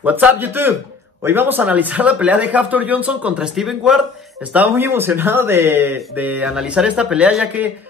What's up YouTube? Hoy vamos a analizar la pelea de Haftor Johnson contra Steven Ward. Estaba muy emocionado de, de, analizar esta pelea ya que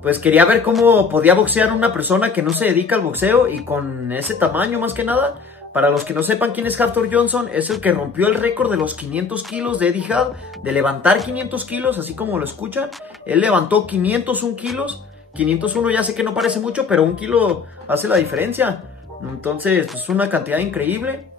pues quería ver cómo podía boxear una persona que no se dedica al boxeo y con ese tamaño más que nada. Para los que no sepan quién es Haftor Johnson, es el que rompió el récord de los 500 kilos de Eddie Hall, de levantar 500 kilos, así como lo escuchan. Él levantó 501 kilos. 501 ya sé que no parece mucho, pero un kilo hace la diferencia. Entonces, pues, es una cantidad increíble.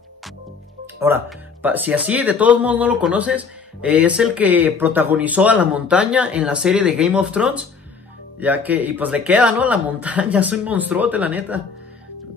Ahora, si así de todos modos no lo conoces, es el que protagonizó a la montaña en la serie de Game of Thrones. Ya que, y pues le queda, ¿no? La montaña, es un monstruote, la neta.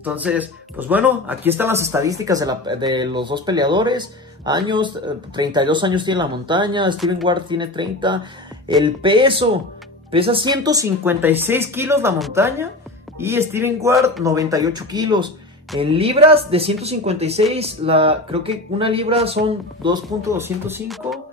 Entonces, pues bueno, aquí están las estadísticas de, los dos peleadores. Años, 32 eh, años tiene la montaña, Steven Ward tiene 30. El peso, pesa 156 kilos la montaña y Steven Ward 98 kilos. En libras de 156, la, creo que una libra son 2.205.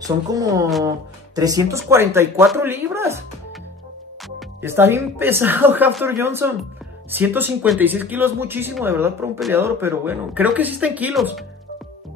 Son como 344 libras. Está bien pesado Haftor Johnson. 156 kilos muchísimo, de verdad, para un peleador. Pero bueno, creo que sí está en kilos.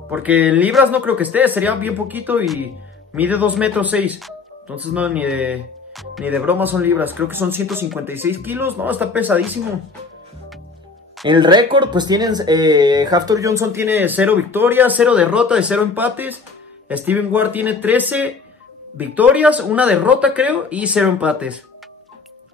Porque en libras no creo que esté. Sería bien poquito y mide 2 metros 6. Entonces no, ni de, ni de broma son libras. Creo que son 156 kilos. No, está pesadísimo. El récord, pues tienen, eh, Haftor Johnson tiene 0 victorias, 0 derrotas y 0 empates. Steven Ward tiene 13 victorias, una derrota creo y 0 empates.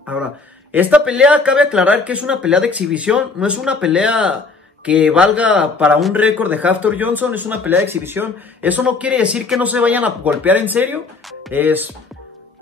Ahora, esta pelea cabe aclarar que es una pelea de exhibición, no es una pelea que valga para un récord de Haftor Johnson, es una pelea de exhibición. Eso no quiere decir que no se vayan a golpear en serio, es,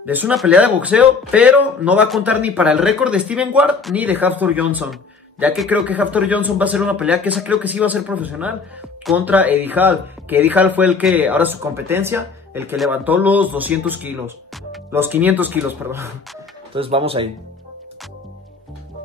es una pelea de boxeo, pero no va a contar ni para el récord de Steven Ward ni de Haftor Johnson ya que creo que Haftor Johnson va a ser una pelea que esa creo que sí va a ser profesional contra Eddie Hall, que Eddie Hall fue el que, ahora su competencia, el que levantó los 200 kilos, los 500 kilos, perdón. Entonces vamos ahí.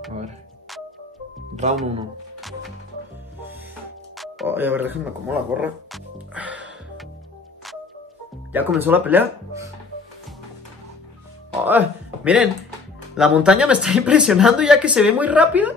A ver. Round 1. Ay, a ver, déjenme acomodar la gorra. ¿Ya comenzó la pelea? Miren, la montaña me está impresionando ya que se ve muy rápida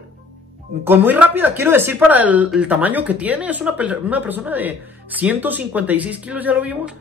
con muy rápida, quiero decir, para el, tamaño que tiene. Es una, una, persona de 156 kilos, ya lo vimos.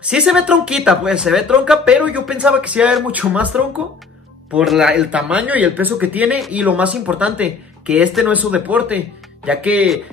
Sí se ve tronquita, pues, se ve tronca, pero yo pensaba que sí iba a haber mucho más tronco por el tamaño y el peso que tiene. Y lo más importante, que este no es su deporte, ya que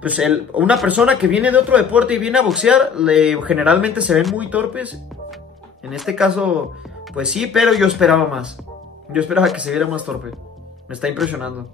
pues una persona que viene de otro deporte y viene a boxear, le, generalmente se ven muy torpes. En este caso, pues sí, pero yo esperaba más. Yo esperaba que se viera más torpe. Me está impresionando.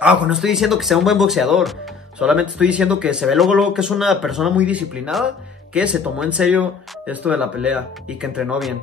Ah, no estoy diciendo que sea un buen boxeador. Solamente estoy diciendo que se ve luego, luego que es una persona muy disciplinada. Que se tomó en serio esto de la pelea y que entrenó bien.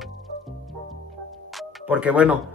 Porque bueno,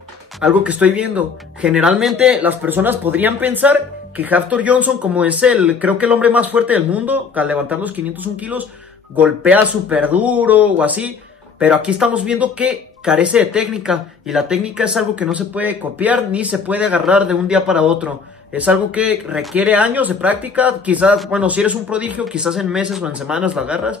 algo que estoy viendo. Generalmente las personas podrían pensar que Haftor Johnson, como es el, creo que el hombre más fuerte del mundo, al levantar los 501 kilos, golpea súper duro o así. Pero aquí estamos viendo que carece de técnica y la técnica es algo que no se puede copiar ni se puede agarrar de un día para otro. Es algo que requiere años de práctica, quizás, bueno, si eres un prodigio, quizás en meses o en semanas la agarras,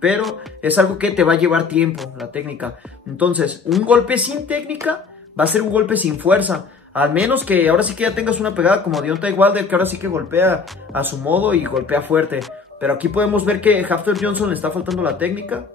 pero es algo que te va a llevar tiempo, la técnica. Entonces, un golpe sin técnica va a ser un golpe sin fuerza. Al menos que ahora sí que ya tengas una pegada como Deontay Wilder, que ahora sí que golpea a su modo y golpea fuerte. Pero aquí podemos ver que Hafter Johnson le está faltando la técnica.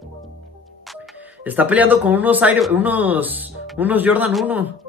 Está peleando con unos aire, unos, unos Jordan 1.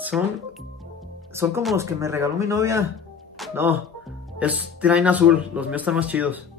Son, son como los que me regaló mi novia. No, es traen azul. Los míos están más chidos.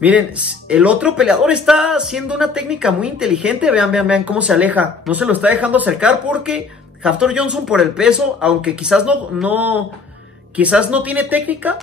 Miren, el otro peleador está haciendo una técnica muy inteligente. Vean, vean, vean cómo se aleja. No se lo está dejando acercar porque Haftor Johnson por el peso, aunque quizás no, no, quizás no tiene técnica,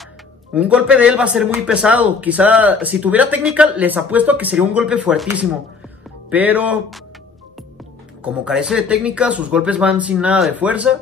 un golpe de él va a ser muy pesado. Quizá si tuviera técnica, les apuesto que sería un golpe fuertísimo. Pero como carece de técnica, sus golpes van sin nada de fuerza.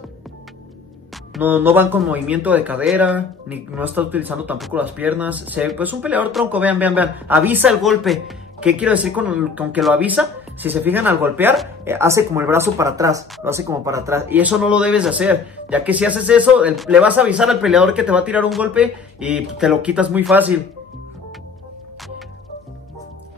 No, no van con movimiento de cadera, ni no está utilizando tampoco las piernas. Se, pues un peleador tronco, vean, vean, vean. Avisa el golpe. ¿Qué quiero decir con, con que lo avisa? Si se fijan al golpear, eh, hace como el brazo para atrás, lo hace como para atrás. Y eso no lo debes de hacer, ya que si haces eso, le vas a avisar al peleador que te va a tirar un golpe y te lo quitas muy fácil.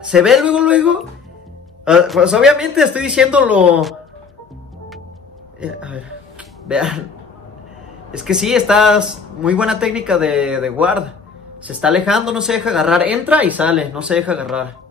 Se ve luego, luego. Ah, pues obviamente estoy diciendo lo, Eh, a ver, vean. Es que sí, estás muy buena técnica de, de guard. Se está alejando, no se deja agarrar. Entra y sale, no se deja agarrar.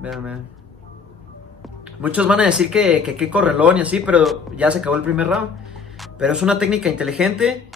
Vean, vean. Muchos van a decir que qué correlón y así, pero ya se acabó el primer round. Pero es una técnica inteligente.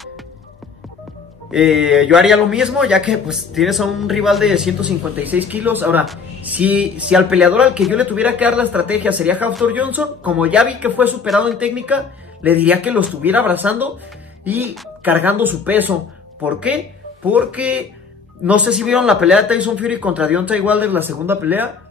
Eh, yo haría lo mismo, ya que pues tienes a un rival de 156 kilos. Ahora, si, si al peleador al que yo le tuviera que dar la estrategia sería Haftor Johnson, como ya vi que fue superado en técnica, le diría que lo estuviera abrazando y cargando su peso. ¿Por qué? Porque no sé si vieron la pelea de Tyson Fury contra Deontay Wilder, la segunda pelea.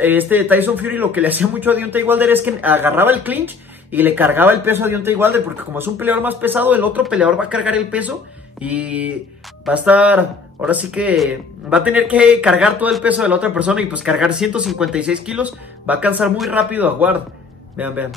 Este Tyson Fury lo que le hacía mucho a Deontay Wilder es que agarraba el clinch y le cargaba el peso a Deontay Wilder, porque como es un peleador más pesado, el otro peleador va a cargar el peso y va a estar, ahora sí que va a tener que cargar todo el peso de la otra persona y pues cargar 156 kilos va a cansar muy rápido a Ward. Vean, vean.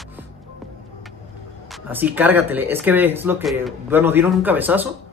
Así, cárgatele. Es que ve, es lo que, bueno, dieron un cabezazo.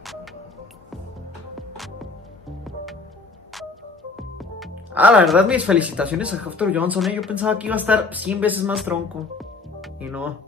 Ah, la verdad, mis felicitaciones a Hector Johnson. ¿eh? Yo pensaba que iba a estar 100 veces más tronco. Y no.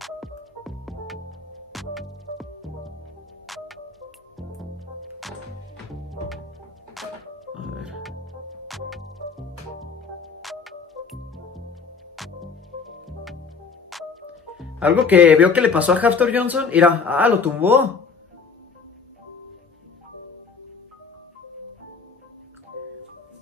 Algo que veo que le pasó a Haftor Johnson, era, ah, lo tumbó.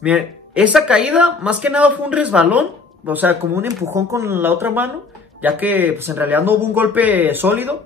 Miren, esa caída más que nada fue un resbalón, o sea, como un empujón con la otra mano, ya que pues en realidad no hubo un golpe sólido.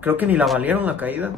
Creo que ni la valieron la caída.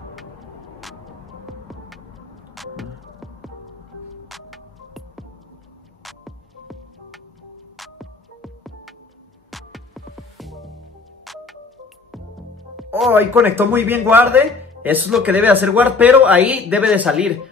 Oh, ahí conectó muy bien Guarde. Eso es lo que debe hacer Guard, pero ahí debe de salir.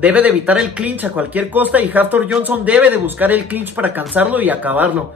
Debe de evitar el clinch a cualquier costa y Haftor Johnson debe de buscar el clinch para cansarlo y acabarlo.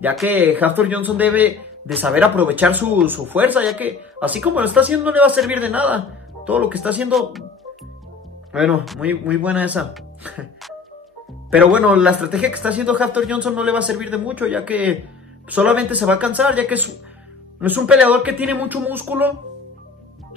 Ya que Haftor Johnson debe de saber aprovechar su, fuerza, ya que así como lo está haciendo no le va a servir de nada. Todo lo que está haciendo... Bueno, muy, muy buena esa. Pero bueno, la estrategia que está haciendo Haftor Johnson no le va a servir de mucho, ya que solamente se va a cansar, ya que es es un peleador que tiene mucho músculo.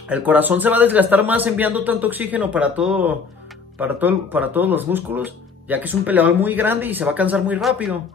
El corazón se va a desgastar más enviando tanto oxígeno para todo, para todo, para todos los músculos, ya que es un peleador muy grande y se va a cansar muy rápido.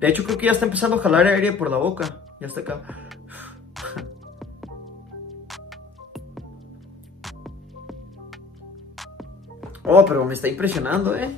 De hecho, creo que ya está empezando a jalar aire por la boca. Ya está acá. Oh, pero me está impresionando, ¿eh?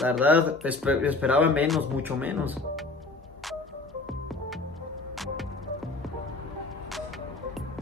La verdad, esperaba menos, mucho menos.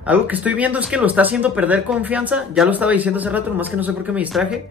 Algo que estoy viendo es que lo está haciendo perder confianza. Ya lo estaba diciendo hace rato, más que no sé por qué me distraje.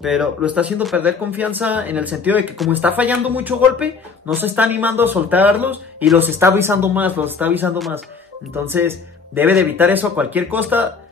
Pero lo está haciendo perder confianza en el sentido de que como está fallando mucho golpe, no se está animando a soltarlos y los está avisando más, los está avisando más. Entonces debe de evitar eso a cualquier costa,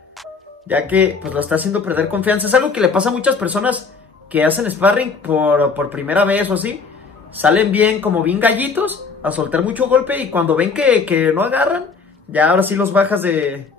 ya que pues lo está haciendo perder confianza. Es algo que le pasa a muchas personas que hacen sparring por, por primera vez o así. Salen bien, como bien gallitos, a soltar mucho golpe y cuando ven que, que no agarran, ya ahora sí los bajas de,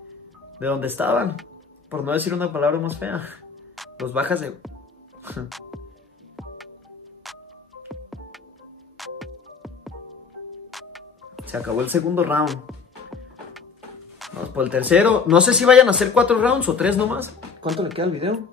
de donde estaban. Por no decir una palabra más fea. Los bajas de... Se acabó el segundo round. Vamos por el tercero. No sé si vayan a ser cuatro rounds o tres nomás. ¿Cuánto le queda al video?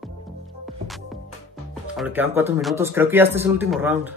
Ahora le quedan cuatro minutos. Creo que ya este es el último round.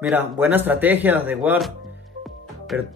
Mira, buena estrategia de Ward. Pero,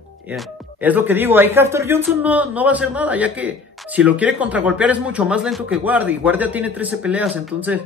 es lo que digo, ahí Haftor Johnson no, no va a hacer nada, ya que si lo quiere contragolpear es mucho más lento que Guard. Y Guard ya tiene 13 peleas, entonces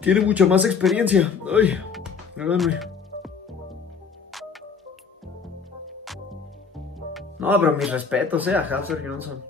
tiene mucha más experiencia. Ay, perdónme. No, pero mis respetos, eh, a Haftor Johnson.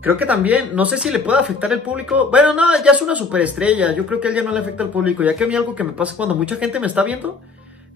Creo que también, no sé si le puede afectar el público. Bueno, no, ya es una superestrella. Yo creo que él ya no le afecta al público. Ya que a mí algo que me pasa cuando mucha gente me está viendo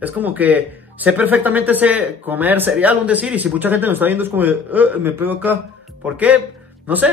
es como que sé perfectamente sé comer cereal, un decir, y si mucha gente me está viendo es como de, eh, me pego acá. ¿Por qué? No sé,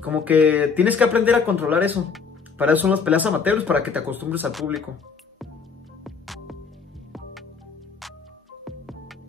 como que tienes que aprender a controlar eso. Para eso son las peleas amateurs, para que te acostumbres al público.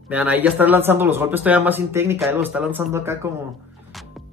Vean, ahí ya está lanzando los golpes todavía más sin técnica, él lo está lanzando acá como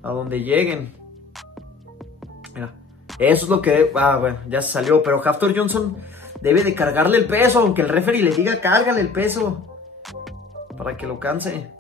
a donde lleguen. Mira, Eso es lo que... Ah, bueno, ya se salió. Pero Haftor Johnson debe de cargarle el peso, aunque el referee le diga cárgale el peso. Para que lo canse.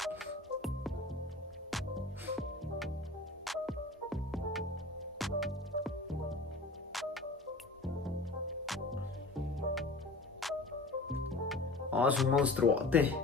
Oh, es un monstruote.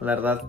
La verdad.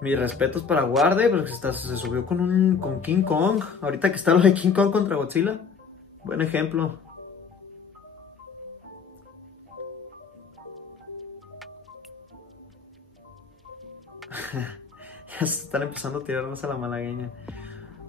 Mis respetos para Guarde, pero se, se subió con un con King Kong. Ahorita que está lo de King Kong contra Godzilla. Buen ejemplo. ya se están empezando a tirarnos a la malagueña.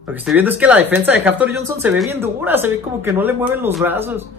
Lo que estoy viendo es que la defensa de Haftor Johnson se ve bien dura, se ve como que no le mueven los brazos.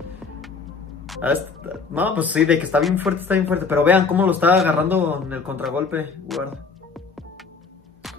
No, pues sí, de que está bien fuerte, está bien fuerte. Pero vean cómo lo está agarrando en el contragolpe, guarda.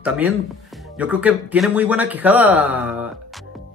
También, yo creo que tiene muy buena quejada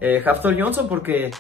eh, Haftor Johnson porque,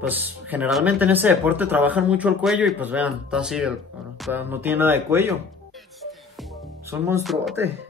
pues, generalmente en ese deporte trabajan mucho el cuello y pues vean, está así, no tiene nada de cuello. Son monstruote.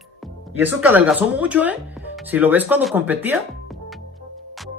Y eso que adelgazó mucho, ¿eh? Si lo ves cuando competía,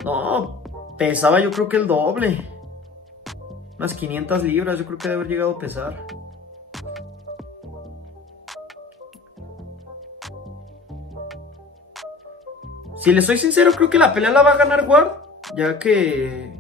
no, pesaba yo creo que el doble. Unas 500 libras, yo creo que debe haber llegado a pesar. Si le soy sincero, creo que la pelea la va a ganar Ward. Ya que...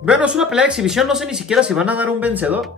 Bueno, es una pelea de exhibición, no sé ni siquiera si van a dar un vencedor.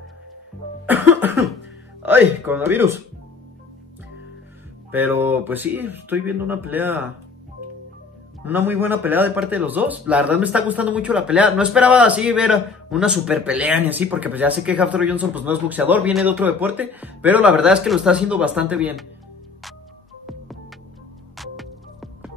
Ay, coronavirus. Pero pues sí, estoy viendo una pelea una muy buena pelea de parte de los dos. La verdad me está gustando mucho la pelea. No esperaba así ver una super pelea ni así, porque pues ya sé que Haftor Johnson pues no es boxeador, viene de otro deporte, pero la verdad es que lo está haciendo bastante bien.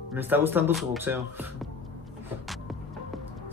Me está gustando su boxeo.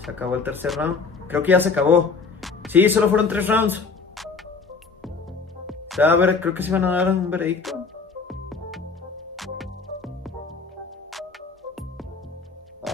Se acabó el tercer round. Creo que ya se acabó. Sí, solo fueron tres rounds. a ver, creo que se van a dar un veredicto.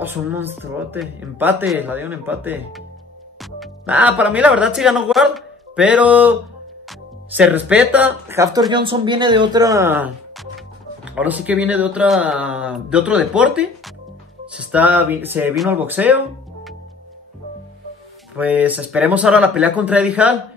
Es un monstruote. Empate, la dio un empate. Ah, para mí la verdad sí ganó Ward, pero se respeta. Haftor Johnson viene de otra. Ahora sí que viene de otra. de otro deporte. Se, está, se vino al boxeo. Pues esperemos ahora la pelea contra Eddie Hall.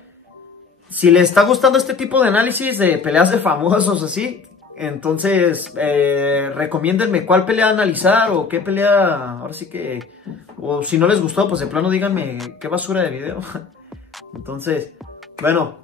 Si le está gustando este tipo de análisis de peleas de famosos así, entonces, eh, recomiéndenme cuál pelea analizar o qué pelea, ahora sí que, o si no les gustó, pues de plano díganme qué basura de video. Entonces, bueno,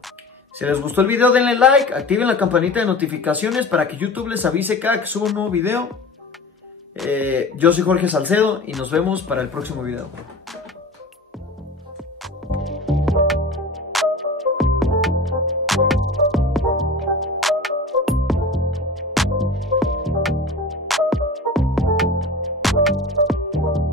si les gustó el video denle like, activen la campanita de notificaciones para que YouTube les avise cada que suba un nuevo video. Eh, yo soy Jorge Salcedo y nos vemos para el próximo video.